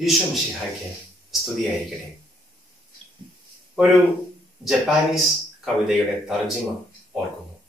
ഈശോ മിഷിഹായ്ക്ക് സ്തുതിയായിരിക്കട്ടെ. ഒരു ജപ്പാനീസ് കവിതയുടെ തർജിമ ഓർക്കുന്നു.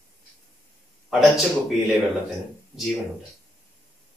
അടച്ച കുപ്പിയിലെ വെള്ളത്തിന് ജീവനുണ്ട്.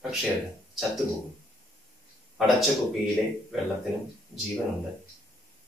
പക്ഷേ അത് ചത്തുപോകും അടച്ച കുപ്പിയിലെ വെള്ളത്തിനും ജീവനുണ്ട്.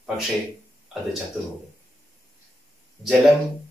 പക്ഷേ അത് ചത്തുപോകും ജലം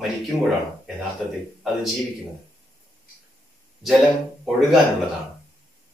മരിക്കുമ്പോഴാണ് യഥാർത്ഥത്തിൽ അത് ജീവിക്കുന്നത്. ജലം ഒഴുകാനുള്ളതാണ്.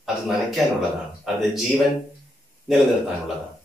അത് നനയ്ക്കാനുള്ളതാണ്. അത് ജീവൻ നിലനിർത്താനുള്ളതാണ്.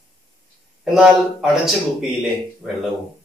എന്നാൽ അടച്ച കുപ്പിയിലെ വെള്ളവും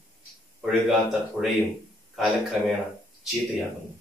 ഒഴുകാത്ത പുഴയും കാലക്രമേണ ചീത്തയാകുന്നു.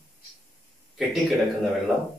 കെട്ടിക്കിടക്കുന്ന വെള്ളം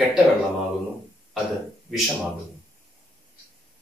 കെട്ട വെള്ളമാകുന്നു. അത് വിഷമാകുന്നു.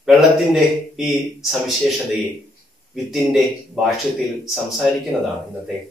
വെള്ളത്തിന്റെ ഈ സവിശേഷതയെ വിത്തിന്റെ ഭാഷ്യത്തിൽ സംസാരിക്കുന്നതാണ് ഇന്നത്തെ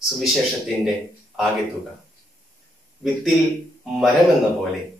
സുവിശേഷത്തിന്റെ ആകെത്തുക. വിത്തിൽ മരമെന്ന പോലെ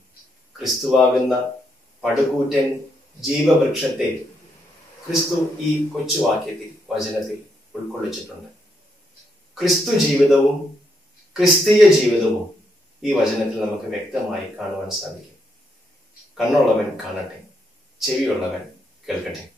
ക്രിസ്തുവാകുന്ന പടുകൂറ്റൻ ജീവവൃക്ഷത്തെ ക്രിസ്തു ഈ കൊച്ചുവാക്യത്തിൽ വചനത്തിൽ ഉൾക്കൊള്ളിച്ചിട്ടുണ്ട്. ക്രിസ്തു ജീവിതവും ക്രിസ്തീയ ജീവിതവും ഈ വചനത്തിൽ നമുക്ക് വ്യക്തമായി കാണുവാൻ സാധിക്കും. കണ്ണുള്ളവൻ കാണട്ടെ ചെവിയുള്ളവൻ കേൾക്കട്ടെ.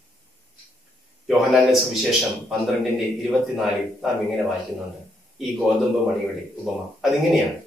യോഹനാന്റെ സുവിശേഷം പന്ത്രണ്ടിന്റെ ഇരുപത്തിനാലിൽ നാം ഇങ്ങനെ വായിക്കുന്നുണ്ട്. ഈ ഗോതമ്പ് മണിയുടെ ഉപമ അതിങ്ങനെയാണ്.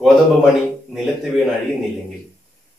ഗോതമ്പ് മണി നിലത്ത് വീണ് അഴിയുന്നില്ലെങ്കിൽ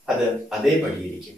അത് അതേപടിയിരിക്കും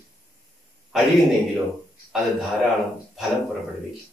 അഴിയുന്നെങ്കിലോ അത് ധാരാളം ഫലം പുറപ്പെടുവിക്കും.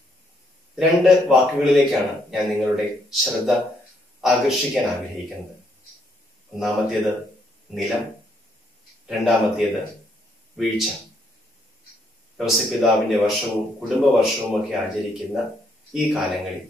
രണ്ട് വാക്കുകളിലേക്കാണ് ഞാൻ നിങ്ങളുടെ ശ്രദ്ധ ആകർഷിക്കാൻ ആഗ്രഹിക്കുന്നത്. ഒന്നാമത്തേത് നിലം രണ്ടാമത്തേത് വീഴ്ച. യോസപിതാവിന്റെ വർഷവും കുടുംബ വർഷവും ഒക്കെ ആചരിക്കുന്ന ഈ കാലങ്ങളിൽ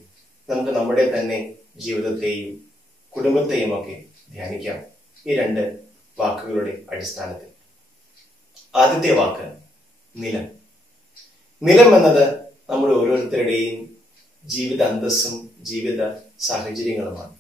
നമുക്ക് നമ്മുടെ തന്നെ ജീവിതത്തെയും കുടുംബത്തെയും ഒക്കെ ധ്യാനിക്കാം. ഈ രണ്ട് വാക്കുകളുടെ അടിസ്ഥാനത്തിൽ. ആദ്യത്തെ വാക്ക് നിലം. നിലം എന്നത് നമ്മുടെ ഓരോരുത്തരുടെയും ജീവിത അന്തസ്സും ജീവിത സാഹചര്യങ്ങളുമാണ്.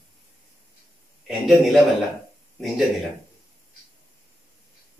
എന്റെ നിലമല്ല നിന്റെ നിലം.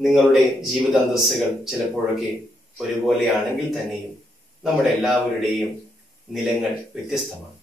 നിങ്ങളുടെ ജീവിത അന്തസ്സുകൾ ചിലപ്പോഴൊക്കെ ഒരുപോലെയാണെങ്കിൽ തന്നെയും നമ്മുടെ എല്ലാവരുടെയും നിലങ്ങൾ വ്യത്യസ്തമാണ്.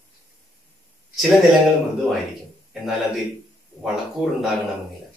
ചില നിലങ്ങൾ മൃദുവായിരിക്കും എന്നാൽ അതിൽ വളക്കൂറുണ്ടാകണമെന്നില്ല.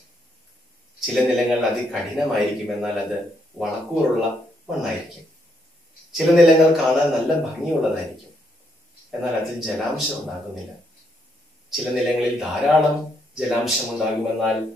ചില നിലങ്ങൾ അതികഠിനമായിരിക്കും എന്നാൽ അത് വളക്കൂറുള്ള മണ്ണായിരിക്കും. ചില നിലങ്ങൾ കാണാൻ നല്ല ഭംഗിയുള്ളതായിരിക്കും. എന്നാൽ അതിൽ ജലാംശം ഉണ്ടാകുന്നില്ല ചില നിലങ്ങളിൽ ധാരാളം ജലാംശം ഉണ്ടാകുമെന്നാൽ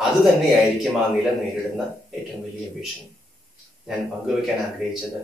അത് തന്നെയായിരിക്കും ആ നില നേരിടുന്ന ഏറ്റവും വലിയ ഭീഷണി. ഞാൻ പങ്കുവെക്കാൻ ആഗ്രഹിച്ചത്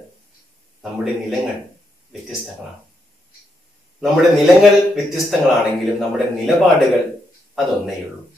നമ്മുടെ നിലങ്ങൾ വ്യത്യസ്തങ്ങളാണ്. നമ്മുടെ നിലങ്ങൾ വ്യത്യസ്തങ്ങളാണെങ്കിലും നമ്മുടെ നിലപാടുകൾ അതൊന്നേയുള്ളൂ.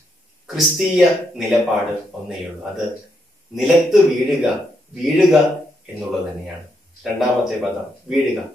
ക്രിസ്തീയ നിലപാട് ഒന്നേയുള്ളൂ. അത് നിലത്ത് വീഴുക വീഴുക എന്നുള്ളത് തന്നെയാണ്. രണ്ടാമത്തെ പദം വീഴുക.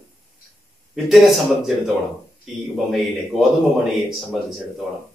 വിത്തിനെ സംബന്ധിച്ചിടത്തോളം ഈ ഉപമയിലെ ഗോതമ്പ് മണിയെ സംബന്ധിച്ചിടത്തോളം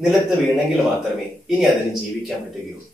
നിലത്ത് വീണെങ്കിൽ മാത്രമേ ഇനി അതിന് ജീവിക്കാൻ പറ്റുകയുള്ളൂ.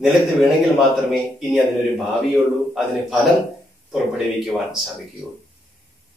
നിലത്ത് വീണെങ്കിൽ മാത്രമേ ഇനി അതിനൊരു ഭാവിയുള്ളൂ അതിന് ഫലം പുറപ്പെടുവിക്കുവാൻ സാധിക്കുകയുള്ളൂ.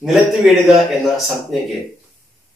നിലത്ത് വീഴുക എന്ന സംജ്ഞയ്ക്ക്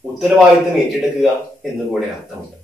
ഉത്തരവാദിത്വം ഏറ്റെടുക്കുക എന്നുകൂടെ അർത്ഥമുണ്ട്.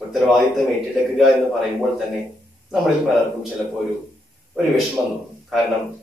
ഉത്തരവാദിത്വം ഏറ്റെടുക്കുക എന്ന് പറയുമ്പോൾ തന്നെ നമ്മളിൽ പലർക്കും ചിലപ്പോൾ ഒരു ഒരു വിഷമം തോന്നും കാരണം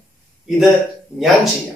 ഇത് ഞാൻ ചെയ്യാം.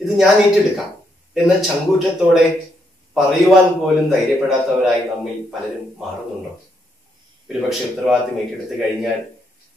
ഇത് ഞാൻ ഏറ്റെടുക്കാം എന്ന ചങ്കൂറ്റത്തോടെ പറയുവാൻ പോലും ധൈര്യപ്പെടാത്തവരായി നമ്മിൽ പലരും മാറുന്നുണ്ടോ? ഒരുപക്ഷെ ഉത്തരവാദിത്തം ഏറ്റെടുത്തു കഴിഞ്ഞാൽ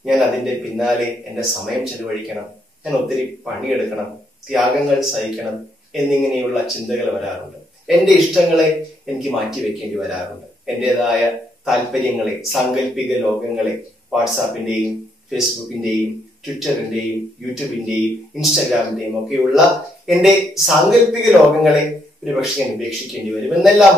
ഞാൻ അതിന്റെ പിന്നാലെ എന്റെ സമയം ചെലവഴിക്കണം ഞാൻ ഒത്തിരി പണിയെടുക്കണം ത്യാഗങ്ങൾ സഹിക്കണം എന്നിങ്ങനെയുള്ള ചിന്തകൾ വരാറുണ്ട്. എന്റെ ഇഷ്ടങ്ങളെ എനിക്ക് മാറ്റിവെക്കേണ്ടി വരാറുണ്ട്. എന്റെതായ താല്പര്യങ്ങളെ സാങ്കല്പിക ലോകങ്ങളെ വാട്സാപ്പിന്റെയും ഫേസ്ബുക്കിന്റെയും ട്വിറ്ററിന്റെയും യൂട്യൂബിന്റെയും ഇൻസ്റ്റാഗ്രാമിന്റെയും ഒക്കെയുള്ള എന്റെ സാങ്കല്പിക ലോകങ്ങളെ ഒരുപക്ഷെ ഞാൻ ഉപേക്ഷിക്കേണ്ടി വരും. എന്നെല്ലാം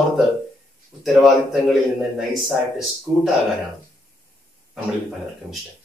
ഓർത്ത് ഉത്തരവാദിത്തങ്ങളിൽ നിന്ന് നൈസായിട്ട് സ്കൂട്ടാകാനാണ് നമ്മളിൽ പലർക്കും ഇഷ്ടം.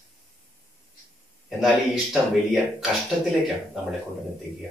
എന്നാൽ ഈ ഇഷ്ടം വലിയ കഷ്ടത്തിലേക്കാണ് നമ്മളെ കൊണ്ടുവന്നെത്തിക്കുക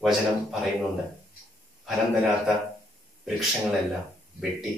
വചനം പറയുന്നുണ്ട് ഫലം തരാത്ത വൃക്ഷങ്ങളെല്ലാം വെട്ടി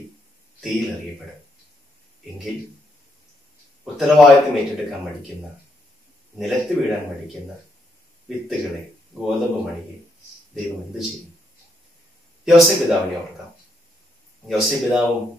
തീയിലെറിയപ്പെടും. എങ്കിൽ ഉത്തരവാദിത്തം ഏറ്റെടുക്കാൻ മടിക്കുന്ന നിലത്ത് വീഴാൻ മടിക്കുന്ന വിത്തുകളെ ഗോതമ്പ് മണിയെ ദൈവം എന്ത് ചെയ്യും? യോസെ പിതാവിനെ ഓർക്കാം. യോസെ പിതാവും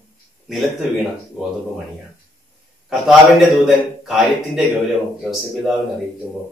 നിലത്ത് വീണ ഗോതമ്പ് മണിയാണ്. കർത്താവിന്റെ ദൂതൻ കാര്യത്തിന്റെ ഗൗരവം യോസപിതാവിനെ അറിയിക്കുമ്പോൾ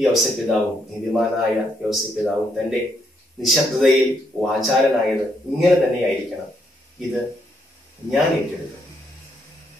ഈ യോസപിതാവും നീതിമാനായ യോസപിതാവും തന്റെ നിശബ്ദതയിൽ വാചാരനായത് ഇങ്ങനെ തന്നെയായിരിക്കണം. ഇത് ഞാൻ ഏറ്റെടുക്കും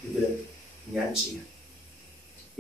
ഇത് ഞാൻ ചെയ്യാം.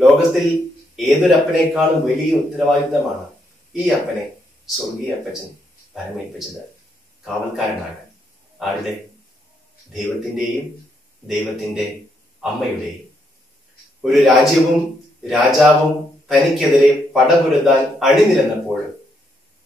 ലോകത്തിൽ ഏതൊരപ്പനേക്കാളും വലിയ ഉത്തരവാദിത്തമാണ് ഈ അപ്പനെ സ്വർഗീയ അപ്പച്ചൻ പരമേൽപ്പിച്ചത്. കാവൽക്കാരനാണ്. ആരുടെ? ദൈവത്തിന്റെയും ദൈവത്തിന്റെ അമ്മയുടെയും. ഒരു രാജ്യവും രാജാവും തനിക്കെതിരെ പടപുരുതാൻ അണിനിരന്നപ്പോൾ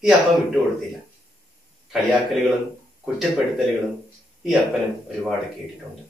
ഈ അപ്പം വിട്ടുകൊടുത്തില്ല. കളിയാക്കലുകളും കുറ്റപ്പെടുത്തലുകളും ഈ അപ്പനും ഒരുപാട് കേട്ടിട്ടുണ്ട്.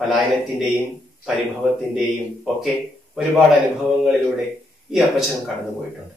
പലായനത്തിന്റെയും പരിഭവത്തിന്റെയും ഒക്കെ ഒരുപാട് അനുഭവങ്ങളിലൂടെ ഈ അപ്പച്ചൻ കടന്നുപോയിട്ടുണ്ട്.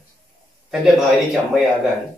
തന്റെ ഭാര്യയ്ക്ക് അമ്മയാകാൻ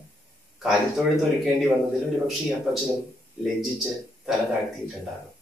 കാലിത്തൊഴുത്തൊരുക്കേണ്ടി വന്നതിൽ ഒരുപക്ഷെ ഈ അപ്പച്ചനും ലജ്ജിച്ച് തല താഴ്ത്തിയിട്ടുണ്ടാകും.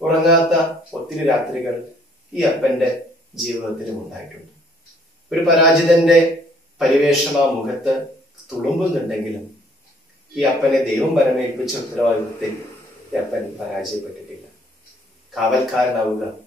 ഉറങ്ങാത്ത ഒത്തിരി രാത്രികൾ ഈ അപ്പന്റെ ജീവിതത്തിലും ഉണ്ടായിട്ടുണ്ട്. ഒരു പരാജിതന്റെ പരിവേഷം ആ മുഖത്ത് തുളുമ്പുന്നുണ്ടെങ്കിലും ഈ അപ്പനെ ദൈവം പരമേൽപ്പിച്ച ഉത്തരവാദിത്വത്തിൽ ഈ അപ്പൻ പരാജയപ്പെട്ടിട്ടില്ല. കാവൽക്കാരനാവുക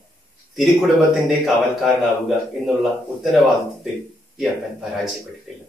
തിരുക്കുടുംബത്തിന്റെ കാവൽക്കാരനാവുക എന്നുള്ള ഉത്തരവാദിത്വത്തിൽ ഈ അപ്പൻ പരാജയപ്പെട്ടിട്ടില്ല.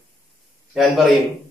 ഞാൻ പറയും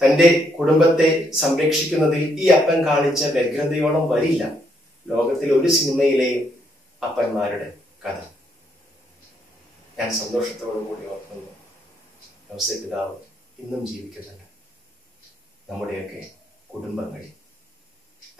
തന്റെ കുടുംബത്തെ സംരക്ഷിക്കുന്നതിൽ ഈ അപ്പൻ കാണിച്ച വ്യഗ്രതയോളം വരില്ല. ലോകത്തിലെ ഒരു സിനിമയിലെയും അപ്പന്മാരുടെ കഥ. ഞാൻ സന്തോഷത്തോടു കൂടി ഓർക്കുന്നു ഔസേ പിതാവ് ഇന്നും ജീവിക്കുന്നുണ്ട്. നമ്മുടെയൊക്കെ കുടുംബങ്ങളിൽ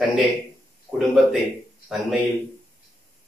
തന്റെ കുടുംബത്തെ നന്മയിൽ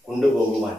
കൊണ്ടുപോകുവാൻ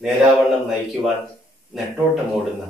നേരാവണ്ണം നയിക്കുവാൻ നെട്ടോട്ടമോടുന്ന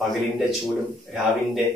പകലിന്റെ ചൂടും രാവിന്റെ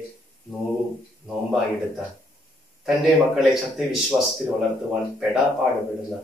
നോവും നോമ്പായെടുത്ത തന്റെ മക്കളെ സത്യവിശ്വാസത്തിൽ വളർത്തുവാൻ പെടാപ്പാടുപെടുന്ന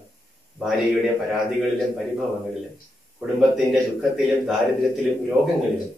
ഭാര്യയുടെ പരാതികളിലും പരിഭവങ്ങളിലും കുടുംബത്തിന്റെ ദുഃഖത്തിലും ദാരിദ്ര്യത്തിലും രോഗങ്ങളിലും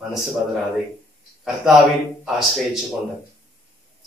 മനസ്സ് പതറാതെ കർത്താവിൽ ആശ്രയിച്ചുകൊണ്ട്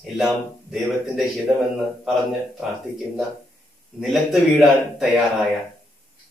എല്ലാം ദൈവത്തിന്റെ ഹിതമെന്ന് പറഞ്ഞ് പ്രാർത്ഥിക്കുന്ന നിലത്ത് വീഴാൻ തയ്യാറായ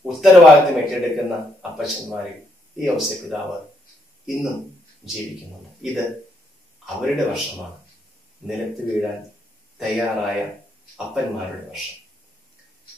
ഉത്തരവാദിത്വം ഏറ്റെടുക്കുന്ന അപ്പച്ചന്മാരിൽ ഈ അവസ്ഥ പിതാവ് ഇന്നും ജീവിക്കുന്നുണ്ട്. ഇത് അവരുടെ വർഷമാണ്. നിലത്ത് വീഴാൻ തയ്യാറായ അപ്പന്മാരുടെ വർഷം.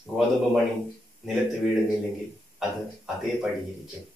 ഗോതമ്പ് മണി നിലത്ത് വീഴുന്നില്ലെങ്കിൽ അത് അതേ പടിയിരിക്കും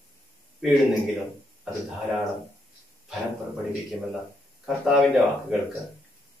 വീഴുന്നെങ്കിലും അത് ധാരാളം ഫലം പുറപ്പെടുവിക്കുമെന്ന കർത്താവിന്റെ വാക്കുകൾക്ക്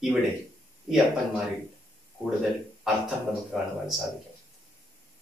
ഇവിടെ ഈ അപ്പന്മാരിൽ കൂടുതൽ അർത്ഥം നമുക്ക് കാണുവാൻ സാധിക്കും.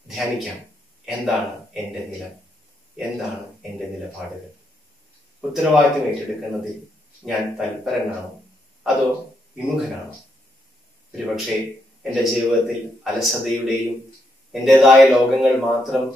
ധ്യാനിക്കാം. എന്താണ് എന്റെ നില? എന്താണ് എന്റെ നിലപാടുകൾ? ഉത്തരവാദിത്വം ഏറ്റെടുക്കുന്നതിൽ ഞാൻ തൽപരനാണോ? അതോ വിമുഖനാണോ? ഒരുപക്ഷെ എന്റെ ജീവിതത്തിൽ അലസതയുടെയും എന്റെതായ ലോകങ്ങൾ മാത്രം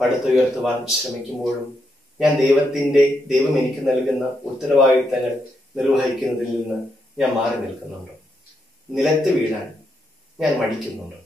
പടുത്തുയർത്തുവാൻ ശ്രമിക്കുമ്പോഴും ഞാൻ ദൈവത്തിന്റെ ദൈവം എനിക്ക് നൽകുന്ന ഉത്തരവാദിത്തങ്ങൾ നിർവഹിക്കുന്നതിൽ നിന്ന് ഞാൻ മാറി നിൽക്കുന്നുണ്ട്. നിലത്ത് വീഴാൻ ഞാൻ മടിക്കുന്നുണ്ട്.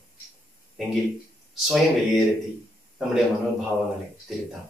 എങ്കിൽ സ്വയം വിലയിരുത്തി നമ്മുടെ മനോഭാവങ്ങളെ തിരുത്താം.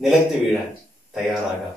നിലത്ത് വീഴാൻ തയ്യാറാകാം.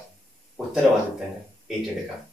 ഉത്തരവാദിത്തങ്ങൾ ഏറ്റെടുക്കാം.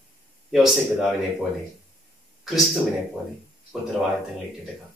യോസെ പിതാവിനെ പോലെ ക്രിസ്തുവിനെ പോലെ ഉത്തരവാദിത്തങ്ങൾ ഏറ്റെടുക്കാം.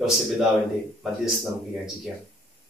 യോസെ പിതാവിന്റെ മധ്യസ്ഥ നമുക്ക് യാചിക്കാം.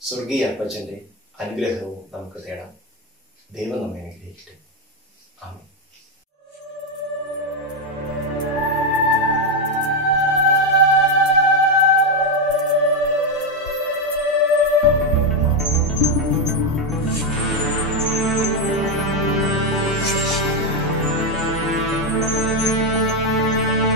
സ്വർഗീയ അപ്പച്ചന്റെ അനുഗ്രഹവും നമുക്ക് തേടാം. ദൈവം നമ്മെ അനുഗ്രഹിക്കട്ടെ. ആമേൻ.